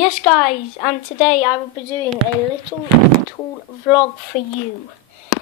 Yes guys, and today I will be doing a little little vlog for you.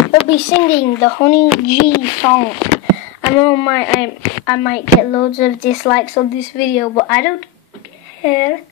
I'll be singing the Honey G song. I know my, I, um, I might get loads of dislikes on this video, but I don't care.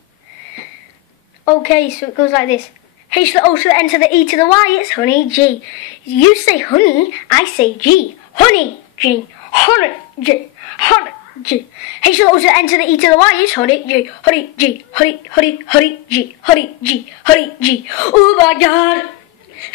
Okay, so it goes like this. H to the O to the N to the E to the Y, it's Honey G. You say honey, I say G. Honey G. Honey G. Honey G. H to the O to the N to the E to the Y, it's Honey G. Honey G. Honey, honey, honey G. Honey G. Honey G. Oh my god.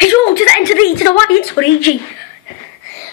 H to the O to the N to the E to the Y, it's Honey G.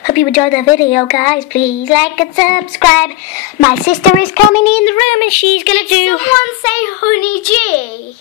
Hope you enjoyed the video, guys. Please like and subscribe. My sister is coming in the room and she's gonna do. Someone say Honey G.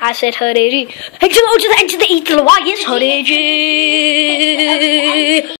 I said Honey G. to the O to the N to the E to the Y, it's Honey G.